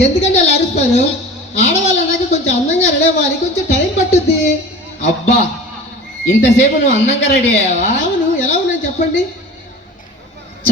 ఎందుకంటే అలా అరుస్తాను? ఆడవాళ్ళు అన్నాక కొంచెం అందంగా రెడీ అవ్వాలి కొంచెం టైం పట్టుద్ది. అబ్బా ఇంతసేపు నువ్వు అందంగా రెడీ అయ్యావా? అవును ఎలా ఉన్నాను చెప్పండి?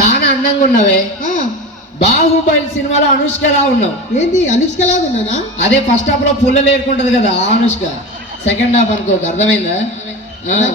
చాలా అందంగా ఉన్నావే. ఆ, బాహుబలి సినిమాలో అనుష్కలా ఉన్నావు. ఏంది అనుష్కలాగా ఉన్నానా? అదే ఫస్ట్ హాఫ్లో పుల్లలు ఏరుకుంటది కదా ఆ అనుష్క. సెకండ్ హాఫ్ అనుకోక అర్థమైందా.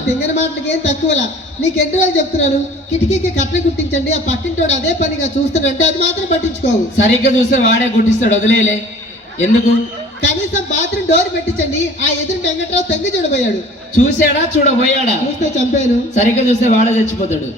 తింగని మాటలకి ఏం తక్కువలా? నీకు ఎన్ని రోజులు చెప్తున్నాను? కిటికీకి కట్టె కుట్టించండి ఆ పక్కింటోడు అదే పనిగా చూస్తాడంటే అది మాత్రం పట్టించుకోవు. సరిగ్గా చూస్తే వాడే గుట్టిస్తాడు వదిలేలే ఎందుకు? కనీసం బాత్రూమ్ డోర్ పెట్టించండి ఆ ఎదురు వెంకట్రావు తెంగి చూడబోయాడు. చూసాడా చూడబోయాడా? చూస్తే చంపాను. సరిగ్గా చూస్తే వాడే చచ్చిపోతాడు.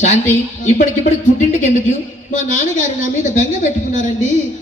శాంతి ఇప్పటికిప్పటికి పుట్టింటికి ఎందుకు? మా నాన్నగారు నా మీద బెంగ పెట్టుకున్నారండి.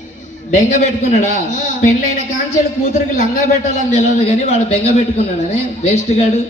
బెంగ పెట్టుకున్నాడా. పెళ్ళైన కాంచెలు కూతురికి లంగా పెట్టాలని తెలియదు కానీ వాడు బెంగ పెట్టుకున్నాడనే వేస్ట్ గాడు.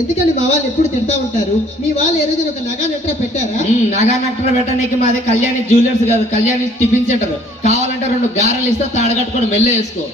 ఎందుకని మా వాళ్ళు ఎప్పుడు తిడతా ఉంటారు? మీ వాళ్ళు ఏ రోజున ఒక నగా నెట్రా పెట్టారా? నగా నట్ర పెట్టడానికి మాది కళ్యాణి జ్యువెలర్స్ కాదు కళ్యాణి టిఫిన్ సెంటర్. కావాలంటే రెండు గారెలు ఇస్తే తాడగట్టుకొని మెల్ల వేసుకో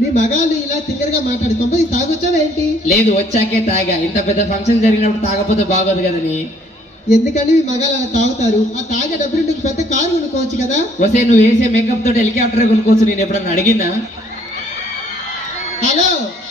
మీ మగాళ్ళు ఇలా తింగరగా మాట్లాడి తొంభై తాగొచ్చావా ఏంటి? లేదు వచ్చాకే తాగా. ఇంత పెద్ద ఫంక్షన్ జరిగినప్పుడు తాగపోతే బాగోదు కదని. ఎందుకని మీ మగాళ్ళు అలా తాగుతారు? ఆ తాగే డబ్బులు నీకు పెద్ద కారు కొనుక్కోవచ్చు కదా? వస్తే నువ్వు వేసే మేకప్ తోటి హెలికాప్టర్ కొనుక్కోవచ్చు నేను ఎప్పుడన్నా అడిగినా హలో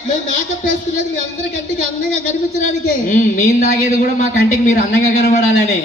మేము మేకప్ వేసుకునేది మీ అందరి కంటికి అందంగా కనిపించడానికే. మేము తాగేది కూడా మా కంటికి మీరు అందంగా కనబడాలని.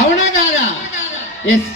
అవునా కాదా? ఎస్